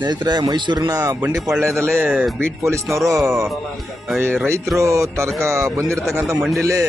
ಸ್ನೇಹಿತರೆ, ಮೈಸೂರಿನ ಬಂಡಿಪಾಳ್ಯದಲ್ಲಿ ಬೀಟ್ ಪೊಲೀಸ್ನವರು ರೈತರು ತರಕ ಬಂದಿರತಕ್ಕಂಥ ಮಂಡಿಲಿ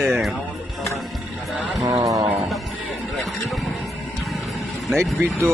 ನೈಟ್ ಬೀಟು,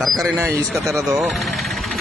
ತರಕಾರಿನ ಈಸ್ಕೊತಾ ಇರೋದು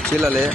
ಚೀಲಲ್ಲಿ.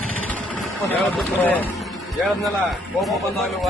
ಕೋಪ ಬಂದಾಗುವ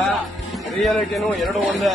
ರಿಯಾಲಿಟಿನೂ ಎರಡು ಒಂದೇ.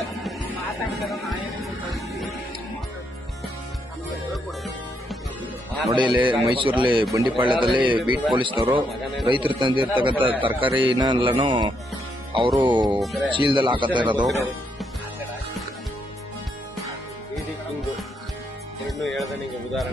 ನೋಡಿ, ಇಲ್ಲಿ ಮೈಸೂರಲ್ಲಿ ಬಂಡಿಪಾಳ್ಯದಲ್ಲಿ ಬೀಟ್ ಪೊಲೀಸ್ನವರು ರೈತರು ತಂದಿರ್ತಕ್ಕಂಥ ತರಕಾರಿನೆಲ್ಲನೂ ಅವರು ಚೀಲದಲ್ಲಿ ಹಾಕತ್ತಾ ಇರೋದು.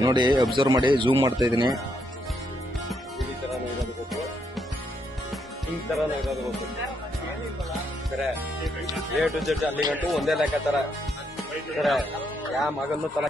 ನೋಡಿ ಅಬ್ಸರ್ವ್ ಮಾಡಿ ಝೂಮ್ ಮಾಡ್ತಾ ಇದ್ದೀನಿ. ಎ ಟು ಜೆಡ್ ಅಲ್ಲಿ ಗಂಟು ಒಂದೇ ಲೆಕ್ಕ ತರ. ಯಾ ಮಗನ್ನು ತಲೆ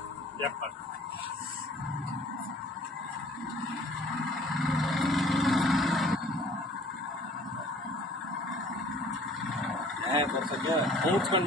ನ್ಯಾಯ ಕೊಡ್ಸೋಕ್ಕೆ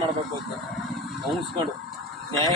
ಮಾಡಬೇಕು ಅಂತ. ನ್ಯಾಯ.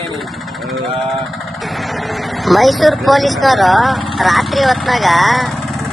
ಮೈಸೂರು ಪೊಲೀಸ್ನವರು ರಾತ್ರಿ ಹೊತ್ನಾಗ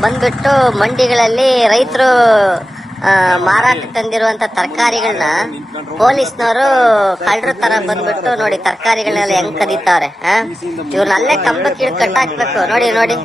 ಬಂದ್ಬಿಟ್ಟು ಮಂಡಿಗಳಲ್ಲಿ ರೈತರು ಮಾರಾಟ ತಂದಿರುವಂತ ತರಕಾರಿಗಳನ್ನ ಪೊಲೀಸ್ನವರು ಕಳ್ಳರ ತರ ಬಂದ್ಬಿಟ್ಟು ನೋಡಿ ತರಕಾರಿಗಳನ್ನೆಲ್ಲ ಹೆಂಗ್ ಕದೀತಾವ್ರೆ ಇವ್ರನ್ನ ಅಲ್ಲೇ ಕಂಬಕ್ಕೆ ಕಟ್ಟಾಕ್ಬೇಕು ನೋಡಿ ನೋಡಿ.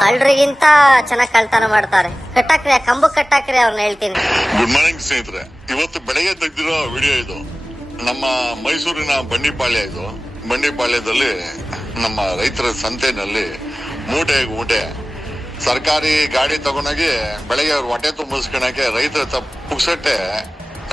ಕಳ್ಳರಿಗಿಂತ ಚೆನ್ನಾಗಿ ಕಳ್ತನ ಮಾಡ್ತಾರೆ. ಕಟ್ಟಾಕ್ರಿ ಕಂಬ ಕಟ್ಟಾಕ್ರಿ ಅವ್ರನ್ನ ಹೇಳ್ತೀನಿ. ಗುಡ್ ಮಾರ್ನಿಂಗ್ ಸ್ನೇಹಿತರೆ. ಇವತ್ತು ಬೆಳಗ್ಗೆ ತೆಗ್ದಿರೋ ವಿಡಿಯೋ ಇದು. ನಮ್ಮ ಮೈಸೂರಿನ ಬಂಡಿಪಾಳ್ಯ ಇದು. ಬಂಡಿಪಾಳ್ಯದಲ್ಲಿ ನಮ್ಮ ರೈತರ ಸಂತೆನಲ್ಲಿ ಮೂಟೆ ಮೂಟೆ ಸರ್ಕಾರಿ ಗಾಡಿ ತಗೊಂಡಾಗಿ ಬೆಳಗ್ಗೆ ಅವ್ರ ಹೊಟ್ಟೆ ತುಂಬಿಸ್ಕೊಳಕ್ಕೆ ರೈತರ ಪುಕ್ಸಟ್ಟೆ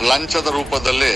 ಲಂಚದ ರೂಪದಲ್ಲಿ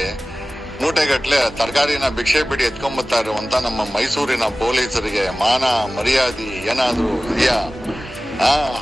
ಮೂಟೆಗಟ್ಲೆ ತರಕಾರಿನ ಭಿಕ್ಷೆ ಬಿಡಿ ಎತ್ಕೊಂಬತ್ತಾ ಇರುವಂತ ನಮ್ಮ ಮೈಸೂರಿನ ಪೊಲೀಸರಿಗೆ ಮಾನ, ಮರ್ಯಾದೆ ಏನಾದ್ರೂ ಇದೆಯಾ?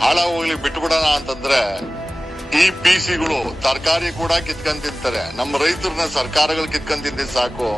ಹಾಳ ಹೋಗ್ಲಿ ಬಿಟ್ಬಿಡೋಣ ಅಂತಂದ್ರೆ ಈ ಪಿ ಸಿಗಳು ತರಕಾರಿ ಕೂಡ ಕಿತ್ಕೊಂಡ್ ನಮ್ಮ ರೈತರನ್ನ ಸರ್ಕಾರಗಳು ಕಿತ್ಕೊಂಡ್ ಸಾಕು.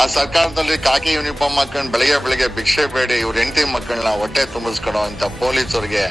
ಆ ಸರ್ಕಾರದಲ್ಲಿ ಕಾಕಿ ಯೂನಿಫಾರ್ಮ್ ಹಾಕೊಂಡ್ ಬೆಳಗ್ಗೆ ಬೆಳಿಗ್ಗೆ ಭಿಕ್ಷೆ ಬೇಡಿ, ಇವ್ರ ಹೆಂಡತಿ ಮಕ್ಕಳನ್ನ ಹೊಟ್ಟೆ ತುಂಬಿಸ್ಕೊಡೋ ಅಂತ ಪೊಲೀಸರಿಗೆ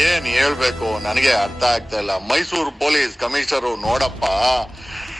ಏನ್ ಹೇಳ್ಬೇಕು? ನನಗೆ ಅರ್ಥ ಆಗ್ತಾ ಇಲ್ಲ. ಮೈಸೂರು ಪೊಲೀಸ್ ಕಮಿಷನರು ನೋಡಪ್ಪ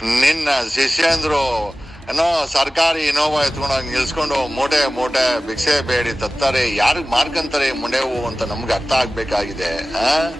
ನಿನ್ನ ಶಿಷ್ಯಂದ್ರು, ಏನೋ ಸರ್ಕಾರಿ ಇನೋವಾ ಎತ್ಕೊಂಡೋಗಿ ನಿಲ್ಸ್ಕೊಂಡು ಮೋಟೆ ಮೋಟೆ ಭಿಕ್ಷೆ ಬೇಡಿ ತತ್ತಾರೆ, ಯಾರಿಗೆ ಮಾರ್ಕಂತಾರೆ ಮುಂಡೆವು ಅಂತ ನಮ್ಗೆ ಅರ್ಥ ಆಗ್ಬೇಕಾಗಿದೆ, ಆ?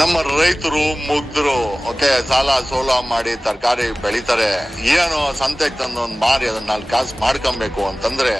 ನಮ್ಮ ರೈತರು ಮುಗ್ಧರು ಓಕೆ, ಸಾಲ ಸೋಲ ಮಾಡಿ ತರಕಾರಿ ಬೆಳಿತಾರೆ. ಏನು ಸಂತೆಗೆ ತಂದು ಒಂದು ಮಾರಿ ಅದನ್ನ ನಾಲ್ಕು ಕಾಸು ಮಾಡ್ಕೊಬೇಕು ಅಂತಂದ್ರೆ,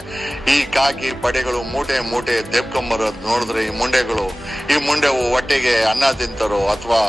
ಈ ಕಾಕಿ ಪಡೆಗಳು ಮೂಟೆ ಮೂಟೆ ದೆಬ್ಕೊಂಬರೋದ್ ನೋಡಿದ್ರೆ ಈ ಮುಂಡೆಗಳು, ಈ ಮುಂಡೆ ಹೊಟ್ಟೆಗೆ ಅನ್ನ ತಿಂತಾರೋ ಅಥವಾ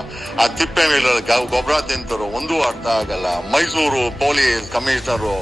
ಆ ತಿಪ್ಪೆ ಮೇಲೆ ಗೊಬ್ಬರ ತಿಂತಾರೋ, ಒಂದೂ ಅರ್ಥ ಆಗಲ್ಲ. ಮೈಸೂರು ಪೊಲೀಸ್ ಕಮಿಷನರು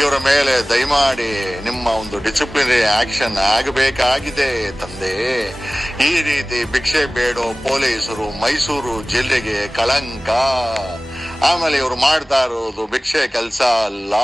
ಇವರ ಮೇಲೆ ದಯಮಾಡಿ ನಿಮ್ಮ ಒಂದು ಡಿಸಿಪ್ಲಿನರಿ ಆಕ್ಷನ್ ಆಗಬೇಕಾಗಿದೆ ತಂದೆ. ಈ ರೀತಿ ಭಿಕ್ಷೆ ಬೇಡೋ ಪೊಲೀಸರು ಮೈಸೂರು ಜಿಲ್ಲೆಗೆ ಕಳಂಕ. ಆಮೇಲೆ ಇವರು ಮಾಡ್ತಾ ಇರೋದು ಭಿಕ್ಷೆ ಕೆಲಸ ಅಲ್ಲ.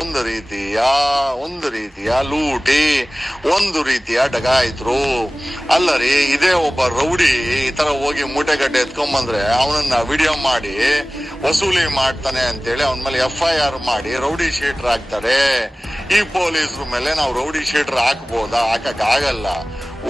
ಒಂದು ರೀತಿಯ ಒಂದು ರೀತಿಯ ಲೂಟಿ, ಒಂದು ರೀತಿಯ ಡಗಾಯಿತ್ರು. ಅಲ್ಲರಿ, ಇದೇ ಒಬ್ಬ ರೌಡಿ ಈ ತರ ಹೋಗಿ ಮೂಟೆಗಡ್ಡೆ ಎತ್ಕೊಂಬಂದ್ರೆ ಅವನನ್ನ ವಿಡಿಯೋ ಮಾಡಿ ವಸೂಲಿ ಮಾಡ್ತಾನೆ ಅಂತೇಳಿ ಅವನ ಮೇಲೆ ಎಫ್ ಐ ಆರ್ ಮಾಡಿ ರೌಡಿ ಶೀಟರ್ ಹಾಕ್ತಾರೆ. ಈ ಪೊಲೀಸರ ಮೇಲೆ ನಾವು ರೌಡಿ ಶೀಟರ್ ಹಾಕ್ಬೋದಾ? ಹಾಕಕ್ ಆಗಲ್ಲ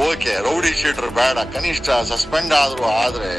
ಓಕೆ ರೌಡಿ ಶೀಟರ್ ಬೇಡ ಕನಿಷ್ಠ ಸಸ್ಪೆಂಡ್ ಆದ್ರೂ ಆದ್ರೆ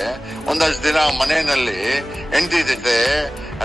ಒಂದಷ್ಟು ದಿನ ಮನೆಯಲ್ಲಿ ಹೆಂಡತಿ ಜೊತೆ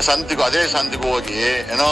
ಸಂತಿಗೂ, ಅದೇ ಸಂತಿಗೂ ಹೋಗಿ, ಏನೋ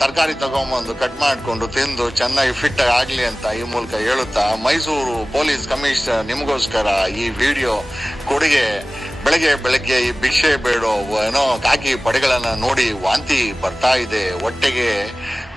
ತರಕಾರಿ ತಗೊಂಬಂದು ಕಟ್ ಮಾಡಿಕೊಂಡು ತಿಂದು ಚೆನ್ನಾಗಿ ಫಿಟ್ ಆಗಲಿ ಅಂತ ಈ ಮೂಲಕ ಹೇಳುತ್ತಾ, ಮೈಸೂರು ಪೊಲೀಸ್ ಕಮಿಷನರ್ ನಿಮಗೋಸ್ಕರ ಈ ವಿಡಿಯೋ ಕೊಡುಗೆ, ಬೆಳಗ್ಗೆ ಬೆಳಗ್ಗೆ ಈ ಭಿಕ್ಷೆ ಬೇಡೋ, ಏನೋ, ಕಾಕಿ ಪಡೆಗಳನ್ನ ನೋಡಿ ವಾಂತಿ ಬರ್ತಾ ಇದೆ. ಹೊಟ್ಟೆಗೆ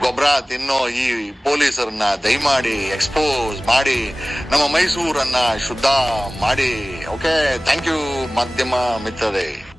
ಗೊಬ್ಬರ ತಿನ್ನೋ ಈ ಪೊಲೀಸರನ್ನ ದಯಮಾಡಿ ಎಕ್ಸ್ಪೋಸ್ ಮಾಡಿ, ನಮ್ಮ ಮೈಸೂರನ್ನ ಶುದ್ಧ ಮಾಡಿ. ಓಕೆ ಥ್ಯಾಂಕ್ ಯು ಮಾಧ್ಯಮ ಮಿತ್ರರೇ.